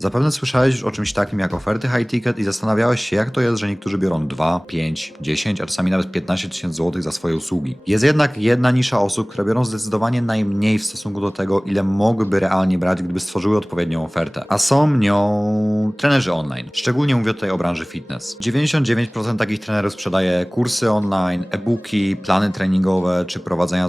Zapewne słyszałeś już o czymś takim jak oferty high ticket i zastanawiałeś się, jak to jest, że niektórzy biorą 2, 5, 10, a czasami nawet 15 tysięcy złotych za swoje usługi. Jest jednak jedna nisza osób, które biorą zdecydowanie najmniej w stosunku do tego, ile mogłyby realnie brać, gdyby stworzyły odpowiednią ofertę. A są nią trenerzy online. Szczególnie mówię tutaj o branży fitness. 99% takich trenerów sprzedaje kursy online, e-booki, plany treningowe czy prowadzenia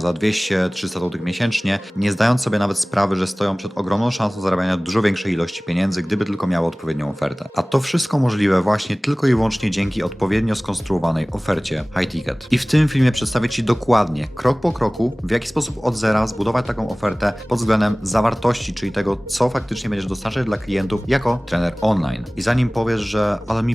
za 200-300 zł miesięcznie, nie zdając sobie nawet sprawy, że stoją przed ogromną szansą zarabiania dużo większej ilości pieniędzy, gdyby tylko miały odpowiednią ofertę. A to wszystko możliwe właśnie tylko i wyłącznie dzięki odpowiednio skonstruowanej ofercie high ticket. I w tym filmie przedstawię Ci dokładnie, krok po kroku, w jaki sposób od zera zbudować taką ofertę pod względem zawartości, czyli tego, co faktycznie będziesz dostarczać dla klientów jako trener online. I zanim powiesz, że ale mi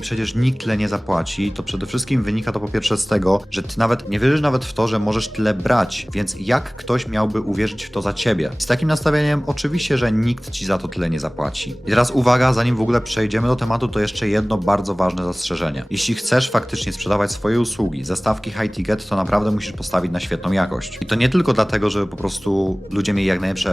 przecież nikt tyle nie zapłaci, to przede wszystkim wynika to po pierwsze z tego, że Ty nawet nie wierzysz nawet w to, że możesz tyle brać, więc jak ktoś miałby uwierzyć w to za Ciebie? Z takim nastawieniem oczywiście, że nikt Ci za to tyle nie zapłaci. I teraz uwaga, zanim w ogóle przejdziemy do tematu, to jeszcze jedno bardzo ważne zastrzeżenie. Jeśli chcesz faktycznie sprzedawać swoje usługi, zastawki high ticket, to naprawdę musisz postawić na świetną jakość. I to nie tylko dlatego, żeby po prostu ludzie mieli jak najlepsze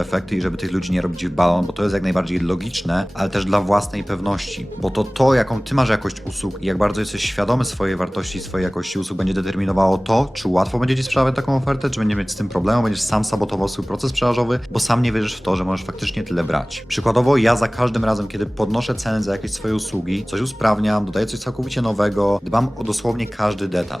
efekty i żeby tych ludzi nie robić w balon, bo to jest jak najbardziej logiczne, ale też dla własnej pewności, bo to to, jaką ty masz jakość usług i jak bardzo jesteś świadomy swojej wartości, swojej jakości usług, będzie determinowało to, czy łatwo będzie ci sprzedawać taką ofertę, czy będziesz mieć z tym problemu, będziesz sam sabotował swój proces sprzedażowy, bo sam nie wierzysz w to, że możesz faktycznie tyle brać. Przykładowo, ja za każdym razem, kiedy podnoszę ceny za jakieś swoje usługi, coś usprawniam, dodaję coś całkowicie nowego, dbam o dosłownie każdy detal.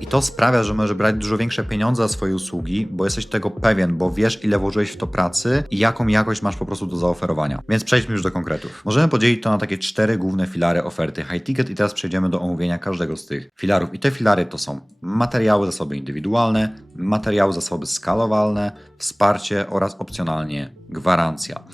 I to sprawia, że możesz brać dużo większe pieniądze za swoje usługi, bo jesteś tego pewien, bo wiesz, ile włożyłeś w to pracy i jaką jakość masz po prostu do zaoferowania. Więc przejdźmy już do konkretów. Możemy podzielić to na takie cztery główne filary oferty high ticket i teraz przejdziemy do omówienia każdego z tych filarów. I te filary to są materiały, zasoby indywidualne, materiały, zasoby skalowalne, wsparcie oraz opcjonalnie gwarancja.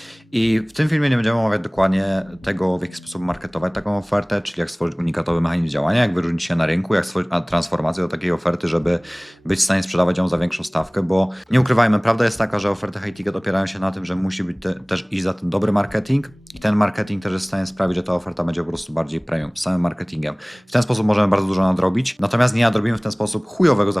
I w tym filmie nie będziemy omawiać dokładnie tego, w jaki sposób marketować taką ofertę, czyli jak stworzyć unikatowy mechanizm działania, jak wyróżnić się na rynku, jak stworzyć transformację do takiej oferty, żeby być w stanie sprzedawać ją za większą stawkę, bo nie ukrywajmy, prawda jest taka, że oferty high ticket opierają się na tym, że musi być te, też iść za ten dobry marketing i ten marketing też jest w stanie sprawić, że ta oferta będzie po prostu bardziej premium, samym marketingiem. W ten sposób możemy bardzo dużo nadrobić, natomiast nie nadrobimy w ten sposób chujowego, za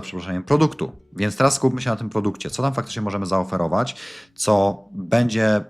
przeproszeniem, produktu. Więc teraz skupmy się na tym produkcie, co tam faktycznie możemy zaoferować, co będzie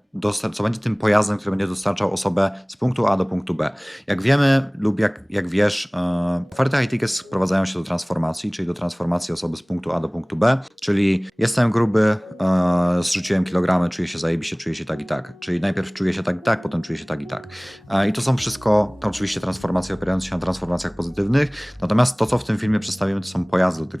co będzie tym pojazdem, który będzie dostarczał osobę z punktu A do punktu B. Jak wiemy lub jak, jak wiesz, e, oferty high ticket sprowadzają się do transformacji, czyli do transformacji osoby z punktu A do punktu B, czyli jestem gruby, e, zrzuciłem kilogramy, czuję się zajebiście, czuję się tak i tak. Czyli najpierw czuję się tak i tak, potem czuję się tak i tak. E, I to są wszystko, to oczywiście transformacje opierające się na transformacjach pozytywnych, natomiast to, co w tym filmie przedstawimy, to są pojazdy do tych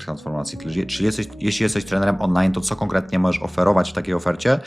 transformacji. Czyli, jesteś, jeśli jesteś trenerem online, to co konkretnie możesz oferować w takiej ofercie,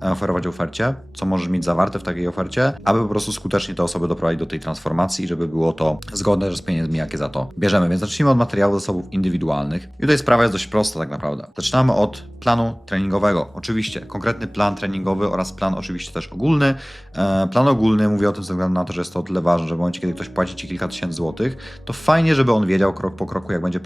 oferować ofercie, co możesz mieć zawarte w takiej ofercie, aby po prostu skutecznie te osoby doprowadzić do tej transformacji żeby było to zgodne z pieniędzmi, jakie za to bierzemy. Więc zacznijmy od materiałów zasobów indywidualnych. I tutaj sprawa jest dość prosta tak naprawdę. Zaczynamy od planu treningowego. Oczywiście konkretny plan treningowy oraz plan oczywiście też ogólny. E, plan ogólny, mówię o tym ze względu na to, że jest to o tyle ważne, że w momencie, kiedy ktoś płaci Ci kilka tysięcy złotych, to fajnie, żeby on wiedział krok po kroku, jak będzie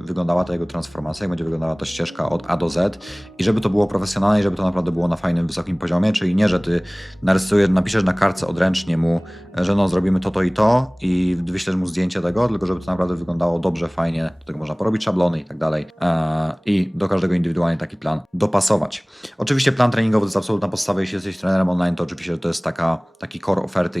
wyglądała ta jego transformacja, jak będzie wyglądała ta ścieżka od A do Z i żeby to było profesjonalne i żeby to naprawdę było na fajnym, wysokim poziomie, czyli nie, że Ty narysujesz, napiszesz na kartce odręcznie mu, że no zrobimy to, to i to i wyślesz mu zdjęcie tego, tylko żeby to naprawdę wyglądało dobrze, fajnie, do tego można porobić szablony i tak dalej e, i do każdego indywidualnie taki plan dopasować. Oczywiście plan treningowy to jest absolutna podstawa, jeśli jesteś trenerem online, to oczywiście to jest taka, taki core oferty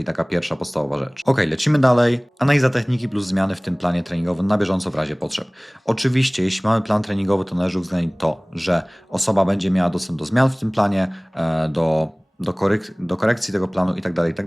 i taka pierwsza podstawowa rzecz. Ok, lecimy dalej. Analiza techniki plus zmiany w tym planie treningowym na bieżąco w razie potrzeb. Oczywiście, jeśli mamy plan treningowy, to należy uwzględnić to, że osoba będzie miała dostęp do zmian w tym planie, e, do do, korek- do korekcji tego planu i tak dalej, i tak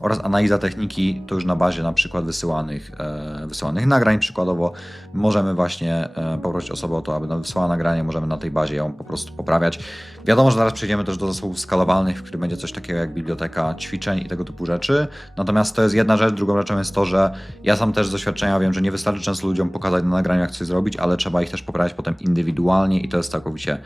oraz analiza techniki to już na bazie na przykład wysyłanych, e, wysyłanych nagrań przykładowo możemy właśnie e, poprosić osobę o to, aby nam wysłała nagranie, możemy na tej bazie ją po prostu poprawiać. Wiadomo, że zaraz przejdziemy też do zasobów skalowalnych, w których będzie coś takiego jak biblioteka ćwiczeń i tego typu rzeczy, natomiast to jest jedna rzecz, drugą rzeczą jest to, że ja sam też z doświadczenia wiem, że nie wystarczy często ludziom pokazać na nagraniu jak coś zrobić, ale trzeba ich też poprawiać potem indywidualnie i to jest całkowicie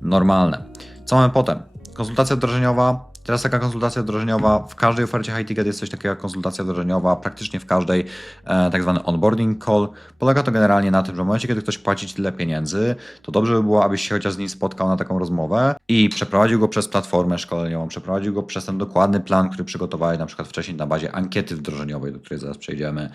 normalne. Co mamy potem? Konsultacja wdrożeniowa. Teraz taka konsultacja wdrożeniowa, w każdej ofercie high jest coś takiego jak konsultacja wdrożeniowa, praktycznie w każdej e, tak zwany onboarding call. Polega to generalnie na tym, że w momencie, kiedy ktoś płaci Ci tyle pieniędzy, to dobrze by było, abyś się chociaż z nim spotkał na taką rozmowę i przeprowadził go przez platformę szkoleniową, przeprowadził go przez ten dokładny plan, który przygotowałeś na przykład wcześniej na bazie ankiety wdrożeniowej, do której zaraz przejdziemy,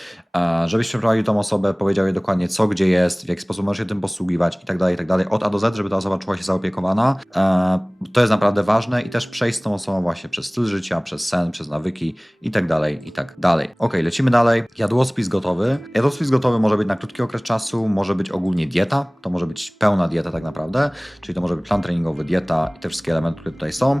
e, żebyś przeprowadził tą osobę, powiedział jej dokładnie co, gdzie jest, w jaki sposób możesz się tym posługiwać i tak dalej, i tak dalej, od A do Z, żeby ta osoba czuła się zaopiekowana. E, To jest naprawdę ważne i też przejść z tą osobą są właśnie przez styl życia, przez sen, przez nawyki i tak dalej, i tak dalej. Ok, lecimy dalej. Jadłospis gotowy. Jadłospis gotowy może być na krótki okres czasu, może być ogólnie dieta, to może być pełna dieta tak naprawdę, czyli to może być plan treningowy, dieta i te wszystkie elementy, które tutaj są.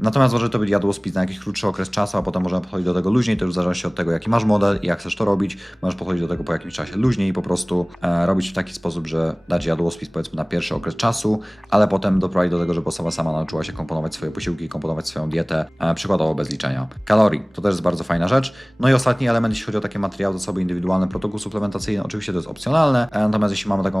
Natomiast może to być jadłospis na jakiś krótszy okres czasu, a potem możemy podchodzić do tego luźniej, to już w zależności od tego, jaki masz model i jak chcesz to robić, możesz podchodzić do tego po jakimś czasie luźniej i po prostu e, robić w taki sposób, że dać jadłospis powiedzmy na pierwszy okres czasu, ale potem doprowadzić do tego, żeby osoba sama nauczyła się komponować swoje posiłki, komponować swoją dietę, e, przykładowo bez liczenia kalorii. To też jest bardzo fajna rzecz. No i ostatni element, jeśli chodzi o takie materiały zasoby indywidualne, protokół suplementacyjny, oczywiście to jest opcjonalne, e, natomiast jeśli mamy taką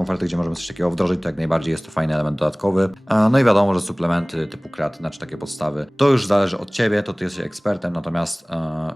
ofertę, gdzie możemy coś takiego wdrożyć, to jak najbardziej jest to fajny element dodatkowy. E, No i wiadomo, że suplementy typu kreatyna czy takie podstawy, to już zależy od Ciebie, to Ty jesteś ekspertem, natomiast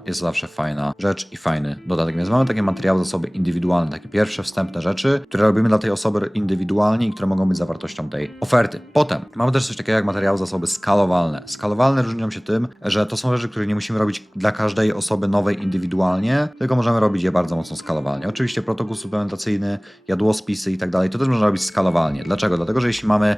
jest zawsze fajna rzecz i fajny dodatek. Więc mamy takie materiały zasoby indywidualne, takie pierwsze wstępne rzeczy, które robimy dla tej osoby indywidualnie i które mogą być zawartością tej oferty. Potem mamy też coś takiego jak materiały zasoby skalowalne. Skalowalne różnią się tym, że to są rzeczy, które nie musimy robić dla każdej osoby nowej indywidualnie, tylko możemy robić je bardzo mocno skalowalnie. Oczywiście protokół suplementacyjny, jadłospisy i tak dalej, to też można robić skalowalnie. Dlaczego? Dlatego, że jeśli mamy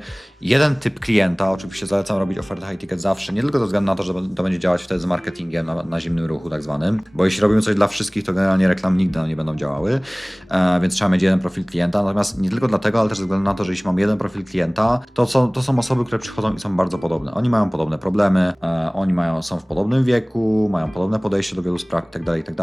jeden typ klienta, oczywiście zalecam robić ofertę high ticket zawsze, nie tylko ze względu na to, że to będzie działać wtedy z marketingiem na, na zimnym ruchu tak zwanym, bo jeśli robimy coś dla wszystkich, to generalnie reklam nigdy nam nie będą działały, e, więc trzeba mieć jeden profil klienta, natomiast nie tylko dlatego, ale też ze względu na to, że jeśli mamy jeden profil klienta, to, są to są osoby, które przychodzą i są bardzo podobne. Oni mają podobne problemy, e, oni mają, są w podobnym wieku, mają podobne podejście do wielu spraw i tak dalej, i tak.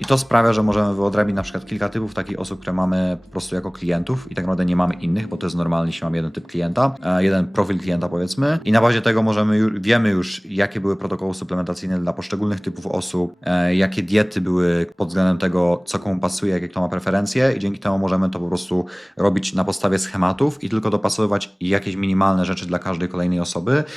I to sprawia, że możemy wyodrębnić na przykład kilka typów takich osób, które mamy po prostu jako klientów i tak naprawdę nie mamy innych, bo to jest normalnie, jeśli mamy jeden typ klienta, e, jeden profil klienta powiedzmy i na bazie tego możemy, wiemy już, jakie były protokoły suplementacyjne dla poszczególnych typów osób, e, jakie diety były pod względem tego, co komu pasuje, jakie kto ma preferencje i dzięki temu możemy to po prostu robić na podstawie schematów i tylko dopasowywać jakieś minimalne rzeczy dla każdej kolejnej osoby,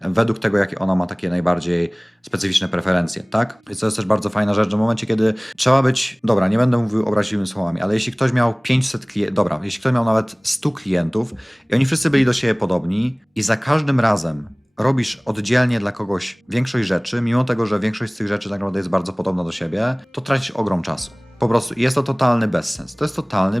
według tego, jakie ona ma takie najbardziej specyficzne preferencje, tak? Więc to jest też bardzo fajna rzecz, że w momencie, kiedy trzeba być, dobra, nie będę mówił obraźliwymi słowami, ale jeśli ktoś miał 500 klientów, dobra, jeśli ktoś miał nawet 100 klientów i oni wszyscy byli do siebie podobni i za każdym razem robisz oddzielnie dla kogoś większość rzeczy, mimo tego, że większość z tych rzeczy tak naprawdę jest bardzo podobna do siebie, to tracisz ogrom czasu. Po prostu jest to totalny bezsens. To jest totalny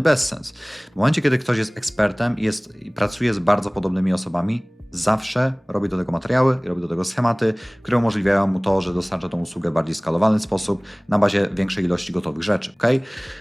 bezsens. W momencie, kiedy ktoś jest ekspertem i, jest, i pracuje z bardzo podobnymi osobami, zawsze robi do tego materiały i robi do tego schematy, które umożliwiają mu to, że dostarcza tą usługę w bardziej skalowalny sposób na bazie większej ilości gotowych rzeczy. ok?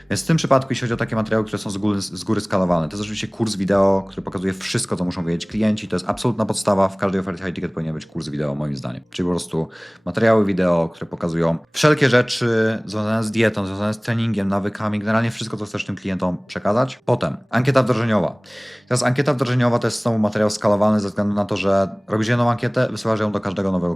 Więc w tym przypadku, jeśli chodzi o takie materiały, które są z góry, z góry skalowalne, to jest oczywiście kurs wideo, który pokazuje wszystko, co muszą wiedzieć klienci. To jest absolutna podstawa. W każdej ofercie high ticket powinien być kurs wideo, moim zdaniem. Czyli po prostu materiały wideo, które pokazują wszelkie rzeczy związane z dietą, związane z treningiem, nawykami, generalnie wszystko, co chcesz tym klientom przekazać. Potem ankieta wdrożeniowa. Teraz ankieta wdrożeniowa to jest znowu materiał skalowalny ze względu na to, że robisz jedną ankietę, wysyłasz ją do każdego nowego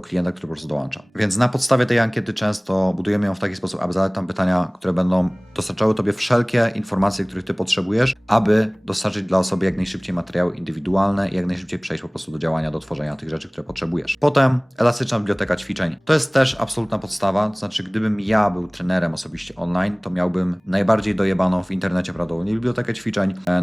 klienta, który po prostu dołącza. Więc na podstawie tej ankiety często budujemy ją w taki sposób, aby zadać tam pytania, które będą dostarczały Tobie wszelkie informacje, których Ty potrzebujesz, aby dostarczyć dla osoby jak najszybciej materiały indywidualne i jak najszybciej przejść po prostu do działania, do tworzenia tych rzeczy, które potrzebujesz. Potem elastyczna biblioteka ćwiczeń. To jest też absolutna podstawa, to znaczy gdybym ja był trenerem osobiście online, to miałbym najbardziej dojebaną w internecie prawdopodobnie bibliotekę ćwiczeń, e,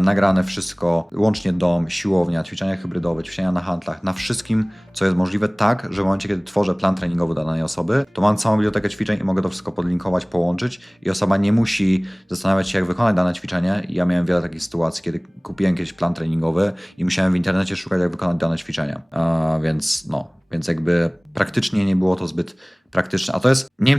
nagrane wszystko, łącznie dom, siłownia, ćwiczenia hybrydowe, ćwiczenia na handlach, na wszystkim, co jest możliwe, tak, że w momencie, kiedy tworzę plan treningowy dla danej osoby, to mam całą bibliotekę ćwiczeń i mogę to wszystko podlinkować, połączyć i osoba nie musi zastanawiać się, jak wykonać dane ćwiczenie. Ja miałem wiele takich sytuacji, kiedy kupiłem kiedyś plan treningowy i musiałem w internecie szukać, jak wykonać dane ćwiczenie. A, więc no, więc jakby praktycznie nie było to zbyt praktyczne. A to jest, nie wiem,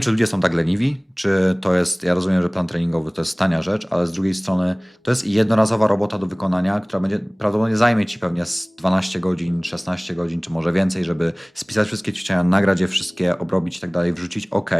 czy ludzie są tak leniwi, czy to jest, ja rozumiem, że plan treningowy to jest tania rzecz, ale z drugiej strony to jest jednorazowa robota do wykonania, która będzie prawdopodobnie zajmie ci pewnie z 12 godzin, 16 godzin, czy może więcej, żeby spisać wszystkie ćwiczenia, nagrać je wszystkie, obrobić i tak dalej, wrzucić, ok,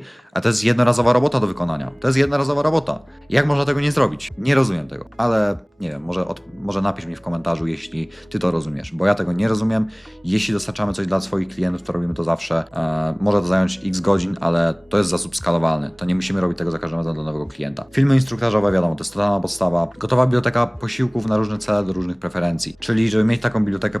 a to jest jednorazowa robota do wykonania. To jest jednorazowa robota. Jak można tego nie zrobić? Nie rozumiem tego, ale nie wiem, może, od, może napisz mi w komentarzu, jeśli ty to rozumiesz, bo ja tego nie rozumiem. Jeśli dostarczamy coś dla swoich klientów, to robimy to zawsze. E, może to zająć x godzin, ale to jest zasób skalowalny. To nie musimy robić tego za każdym razem dla nowego klienta. Filmy instruktażowe, wiadomo, to jest totalna podstawa. Gotowa biblioteka posiłków na różne cele, do różnych preferencji. Czyli, żeby mieć taką bibliotekę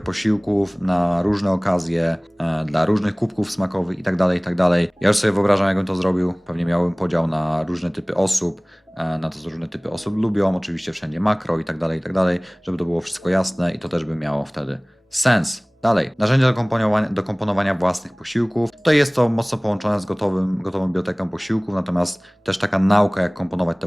posiłków na różne okazje, e, dla różnych kubków smakowych i tak dalej, i tak. Ja już sobie wyobrażam, jakbym to zrobił. Pewnie miałbym podział na różne typy osób, e, na to, co różne typy osób lubią, oczywiście wszędzie makro i tak dalej, i tak dalej, żeby to było wszystko jasne i to też by miało wtedy sens. Dalej, narzędzia do komponowania, do komponowania własnych posiłków. Tutaj jest to mocno połączone z gotowym, gotową biblioteką posiłków, natomiast też taka nauka, jak komponować te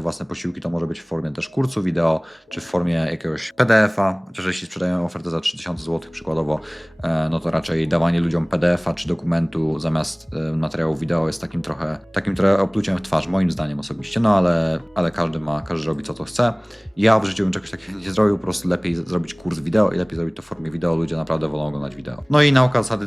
własne posiłki, to może być w formie też kursu wideo, czy w formie jakiegoś PDF-a, chociaż jeśli sprzedają ofertę za 3000 zł przykładowo, e, no to raczej dawanie ludziom PDF-a czy dokumentu zamiast e, materiału wideo jest takim trochę, takim trochę opluciem w twarz, moim zdaniem osobiście, no ale, ale każdy ma, każdy robi co to chce. Ja w życiu bym czegoś takiego nie zrobił, po prostu lepiej zrobić kurs wideo i lepiej zrobić to w formie wideo, ludzie naprawdę wolą oglądać wideo. No i nauka zasady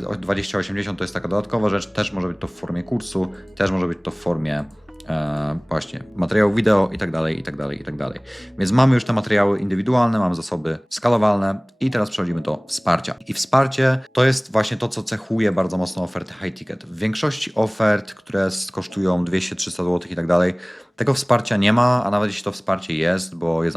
2080 to jest taka dodatkowa rzecz, też może być to w formie kursu, też może być to w formie e, właśnie materiału wideo i tak dalej, i tak dalej, i tak dalej. Więc mamy już te materiały indywidualne, mamy zasoby skalowalne i teraz przechodzimy do wsparcia. I wsparcie to jest właśnie to, co cechuje bardzo mocno oferty high ticket. W większości ofert, które kosztują 200-300 zł i tak dalej, tego wsparcia nie ma, a nawet jeśli to wsparcie jest, bo jest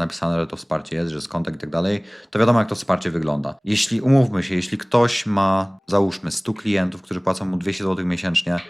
napisane, że to wsparcie jest, że jest kontakt i tak dalej, to wiadomo, jak to wsparcie wygląda. Jeśli umówmy się, jeśli ktoś ma, załóżmy, 100 klientów, którzy płacą mu 200 zł miesięcznie,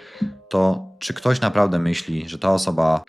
to czy ktoś naprawdę myśli, że ta osoba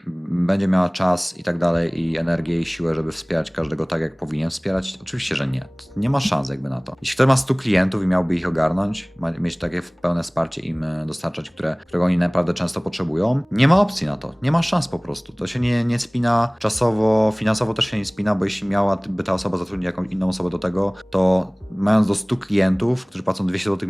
będzie miała czas i tak dalej, i energię, i siłę, żeby wspierać każdego tak, jak powinien wspierać? Oczywiście, że nie. Nie ma szans jakby na to. Jeśli ktoś ma 100 klientów i miałby ich ogarnąć, mieć takie pełne wsparcie im e, dostarczać, które, którego oni naprawdę często potrzebują, nie ma opcji na to. Nie ma szans po prostu. To się nie, nie spina czasowo, finansowo też się nie spina, bo jeśli miałaby ta osoba zatrudnić jakąś inną osobę do tego, to mając do 100 klientów, którzy płacą 200 zł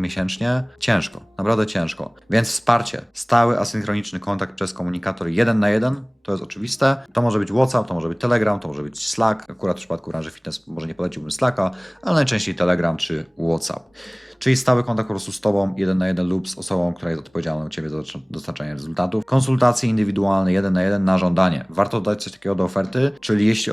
miesięcznie, ciężko, naprawdę ciężko. Więc wsparcie, stały asynchroniczny kontakt przez komunikator jeden na jeden, to jest oczywiste. To może być WhatsApp, to może być Telegram, to może być Slack. Akurat w przypadku branży fitness może nie poleciłbym Slacka, ale najczęściej Telegram czy WhatsApp. Czyli stały kontakt po prostu z Tobą, jeden na jeden lub z osobą, która jest odpowiedzialna u Ciebie za dostarczanie rezultatów. Konsultacje indywidualne, jeden na jeden na żądanie. Warto dodać coś takiego do oferty, czyli jeśli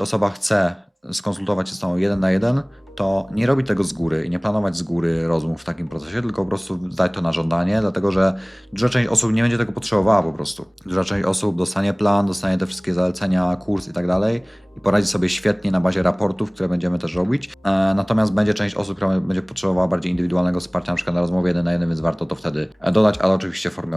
osoba chce skonsultować się z Tobą jeden na jeden, to nie robi tego z góry i nie planować z góry rozmów w takim procesie, tylko po prostu dać to na żądanie, dlatego że duża część osób nie będzie tego potrzebowała po prostu. Duża część osób dostanie plan, dostanie te wszystkie zalecenia, kurs i tak dalej i poradzi sobie świetnie na bazie raportów, które będziemy też robić. E, natomiast będzie część osób, która będzie potrzebowała bardziej indywidualnego wsparcia, na przykład na rozmowie jeden na jeden, więc warto to wtedy e, dodać, ale oczywiście w formie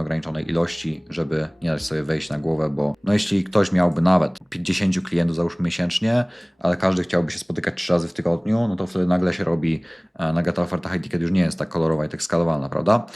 ograniczonej ilości, żeby nie dać sobie wejść na głowę, bo no jeśli ktoś miałby nawet 50 klientów załóżmy miesięcznie, ale każdy chciałby się spotykać trzy razy w tygodniu, no to wtedy nagle się robi, e, nagle ta oferta high ticket już nie jest tak kolorowa i tak skalowalna, prawda?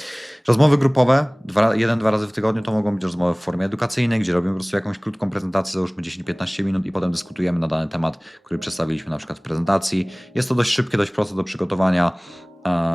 Rozmowy grupowe, dwa, jeden, dwa razy w tygodniu to mogą być rozmowy w formie edukacyjnej, gdzie robimy po prostu jakąś krótką prezentację, załóżmy 10-15 minut i potem dyskutujemy na dany temat, który przedstawiliśmy na przykład w prezentacji. Jest to dość szybkie, dość proste do przygotowania.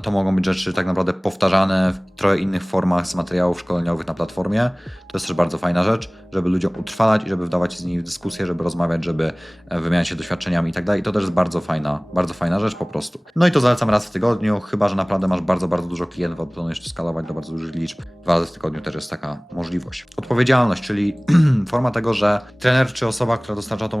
To mogą być rzeczy tak naprawdę powtarzane w trochę innych formach z materiałów szkoleniowych na platformie. To jest też bardzo fajna rzecz, żeby ludziom utrwalać i żeby wdawać z nimi w dyskusję, żeby rozmawiać, żeby e, wymieniać się doświadczeniami i tak dalej. To też jest bardzo fajna, bardzo fajna rzecz po prostu. No i to zalecam raz w tygodniu, chyba że naprawdę masz bardzo, bardzo dużo klientów, a planujesz to skalować do bardzo dużych liczb. Dwa razy w tygodniu też jest taka możliwość. Odpowiedzialność, czyli forma tego, że trener czy osoba, która dostarcza tą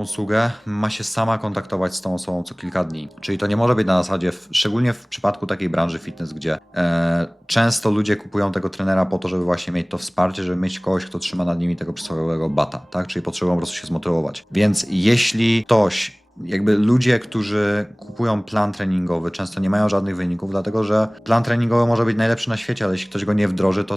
usługę, ma się sama kontaktować z tą osobą co kilka dni. Czyli to nie może być na zasadzie, w, szczególnie w przypadku takiej branży fitness, gdzie e, często ludzie kupują tego trenera po to, żeby właśnie mieć to wsparcie, żeby mieć kogoś, kto trzyma nad nimi tego przysłowiowego bata, tak? Czyli potrzebują po prostu się zmotywować. Więc jeśli ktoś jakby ludzie, którzy kupują plan treningowy, często nie mają żadnych wyników, dlatego że plan treningowy może być najlepszy na świecie, ale jeśli ktoś go nie wdroży, to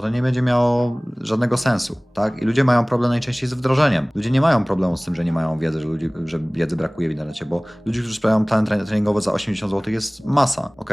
to nie będzie miało żadnego sensu, tak? I ludzie mają problem najczęściej z wdrożeniem. Ludzie nie mają problemu z tym, że nie mają wiedzy, że, ludzi, że wiedzy brakuje w internecie, bo ludzi, którzy sprzedają plan tre- treningowy za 80 zł jest masa, ok?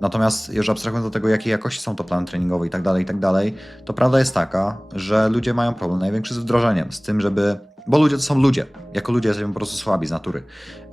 Natomiast już abstrahując do tego, jakiej jakości są to plany treningowe i tak dalej, i tak dalej, to prawda jest taka, że ludzie mają problem największy z wdrożeniem, z tym, żeby bo ludzie to są ludzie. Jako ludzie jesteśmy po prostu słabi z natury.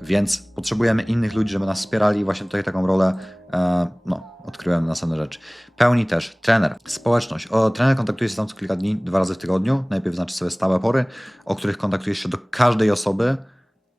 Więc potrzebujemy innych ludzi, żeby nas wspierali właśnie tutaj taką rolę, e, no, odkryłem następną rzecz. Pełni też trener, społeczność. O, trener kontaktuje się tam co kilka dni, dwa razy w tygodniu. Najpierw znaczy sobie stałe pory, o których kontaktujesz się do każdej osoby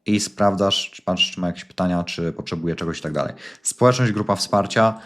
i sprawdzasz, czy patrzysz, czy ma jakieś pytania, czy potrzebuje czegoś i tak dalej. Społeczność, grupa wsparcia.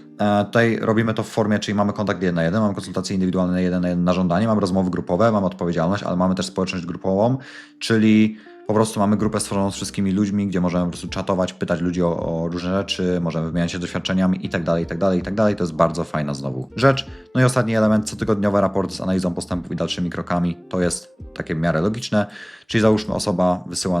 E, Tutaj robimy to w formie, czyli mamy kontakt jeden na jeden, mamy konsultacje indywidualne jeden na jeden na żądanie, mamy rozmowy grupowe, mamy odpowiedzialność, ale mamy też społeczność grupową, czyli po prostu mamy grupę stworzoną z wszystkimi ludźmi, gdzie możemy po prostu czatować, pytać ludzi o, o różne rzeczy, możemy wymieniać się doświadczeniami i tak tak tak dalej. To jest bardzo fajna znowu rzecz. No i ostatni element, cotygodniowe raporty z analizą postępów i dalszymi krokami. To jest takie w miarę logiczne, czyli załóżmy osoba wysyła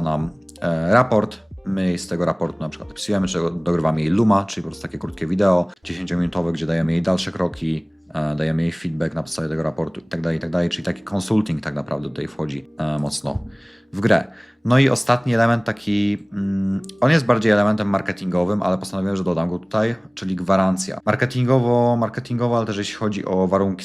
nam e, raport, My z tego raportu na przykład opisujemy, czy dogrywamy jej Luma, czyli po prostu takie krótkie wideo, 10-minutowe, gdzie dajemy jej dalsze kroki, e, dajemy jej feedback na podstawie tego raportu i tak dalej, i tak czyli taki consulting tak naprawdę tutaj wchodzi e, mocno w grę. No i ostatni element taki, mm, on jest bardziej elementem marketingowym, ale postanowiłem, że dodam go tutaj, czyli gwarancja. Marketingowo, marketingowo, ale też jeśli chodzi o warunki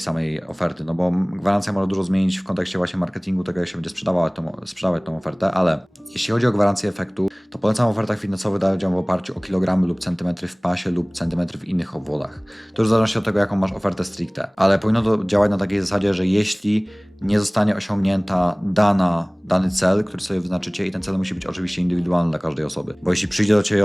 samej oferty, no bo gwarancja może dużo zmienić w kontekście właśnie marketingu tego, jak się będzie sprzedawała tą, sprzedawać tą ofertę, ale jeśli chodzi o gwarancję efektu, to polecam w ofertach finansowych dać ją w oparciu o kilogramy lub centymetry w pasie lub centymetry w innych obwodach. To już zależności od tego, jaką masz ofertę stricte, ale powinno to działać na takiej zasadzie, że jeśli nie zostanie osiągnięta dana, dany cel, który sobie wyznaczycie i ten cel musi być oczywiście indywidualny dla każdej osoby. Bo jeśli przyjdzie do Ciebie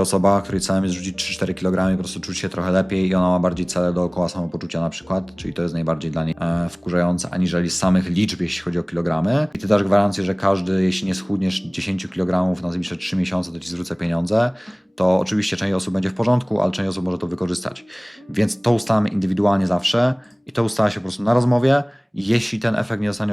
osoba, której celem jest rzucić 3-4 kg i po prostu czuć się trochę lepiej i ona ma bardziej cele dookoła samopoczucia na przykład, czyli to jest najbardziej dla niej e, wkurzające, aniżeli samych liczb, jeśli chodzi o kilogramy. I Ty dasz gwarancję, że każdy, jeśli nie schudniesz 10 kg na najbliższe 3 miesiące, to Ci zwrócę pieniądze, to oczywiście część osób będzie w porządku, ale część osób może to wykorzystać. Więc to ustalamy indywidualnie zawsze i to ustala się po prostu na rozmowie. Jeśli ten efekt nie zostanie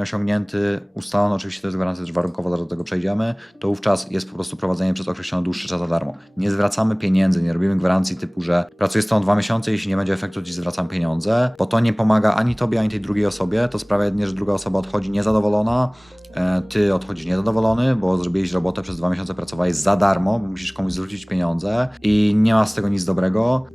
osiągnięty, ustalony, oczywiście to jest gwarancja też warunkowa, do tego przejdziemy, to wówczas jest po prostu prowadzenie przez określony dłuższy czas za darmo. Nie zwracamy pieniędzy, nie robimy gwarancji typu, że pracuję z tą dwa miesiące, jeśli nie będzie efektu, ci zwracam pieniądze, bo to nie pomaga ani tobie, ani tej drugiej osobie. To sprawia jedynie, że druga osoba odchodzi niezadowolona, e, ty odchodzisz niezadowolony, bo zrobiłeś robotę przez dwa miesiące, pracowałeś za darmo, bo musisz komuś zwrócić pieniądze i nie ma z tego nic dobrego.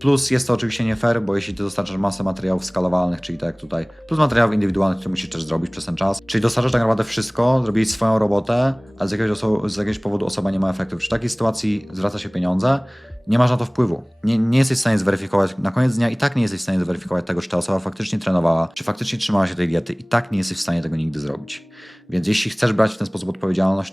Plus jest to oczywiście nie fair, bo jeśli ty dostarczasz masę materiałów skalowalnych, czyli tak jak tutaj, plus materiałów indywidualnych, które musisz też zrobić przez ten czas, czyli dostarczasz tak naprawdę wszystko, zrobiłeś swoją robotę, ale z jakiegoś, z jakiegoś powodu osoba nie ma efektu. Przy takiej sytuacji zwraca się pieniądze, nie masz na to wpływu. Nie, nie jesteś w stanie zweryfikować, na koniec dnia i tak nie jesteś w stanie zweryfikować tego, czy ta osoba faktycznie trenowała, czy faktycznie trzymała się tej diety i tak nie jesteś w stanie tego nigdy zrobić. Więc jeśli chcesz brać w ten sposób odpowiedzialność,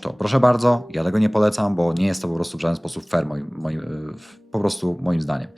to proszę bardzo, ja tego nie polecam, bo nie jest to po prostu w żaden sposób fair, moim, moim, yy, po prostu moim zdaniem.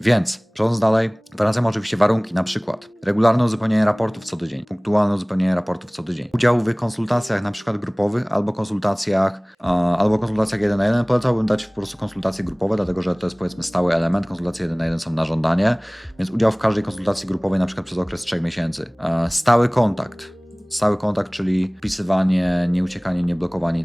Więc, przechodząc dalej, gwarancja ma oczywiście warunki, na przykład regularne uzupełnienie raportów co tydzień, punktualne uzupełnienie raportów co tydzień, udział w konsultacjach na przykład grupowych albo konsultacjach, albo konsultacjach 1 na 1. Polecałbym dać po prostu konsultacje grupowe, dlatego że to jest powiedzmy stały element, konsultacje 1 na 1 są na żądanie, więc udział w każdej konsultacji grupowej na przykład przez okres 3 miesięcy. A, stały kontakt, stały kontakt, czyli wpisywanie, nieuciekanie, nieblokowanie i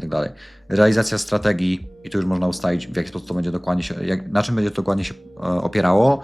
tak. Realizacja strategii i tu już można ustalić, w jaki sposób to będzie dokładnie się, jak, na czym będzie to dokładnie się e, opierało.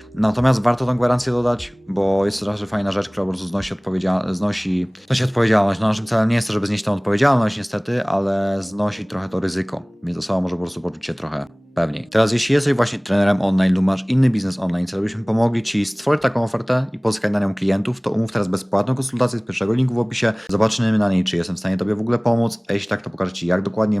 Natomiast warto tą gwarancję dodać, bo jest to raczej fajna rzecz, która po prostu znosi, odpowiedzial- znosi, znosi odpowiedzialność. No, naszym celem nie jest to, żeby znieść tą odpowiedzialność niestety, ale znosi trochę to ryzyko, więc osoba może po prostu poczuć się trochę pewniej. Teraz jeśli jesteś właśnie trenerem online lub masz inny biznes online, cel byśmy pomogli Ci stworzyć taką ofertę i pozyskać na nią klientów, to umów teraz bezpłatną konsultację z pierwszego linku w opisie. Zobaczymy na niej, czy jestem w stanie Tobie w ogóle pomóc, a jeśli tak, to pokażę Ci, jak dokładnie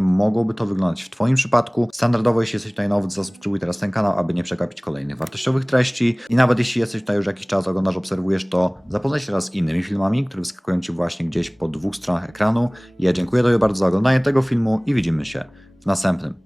mogłoby to wyglądać w Twoim przypadku. Standardowo, jeśli jesteś tutaj nowy, zasubskrybuj teraz ten kanał, aby nie przegapić kolejnych wartościowych treści. I nawet jeśli jesteś tutaj już jakiś czas, oglądasz, obserwujesz, to zapoznaj się teraz z innymi filmami, które wyskakują Ci właśnie gdzieś po dwóch stronach ekranu. Ja dziękuję Tobie bardzo za oglądanie tego filmu i widzimy się w następnym.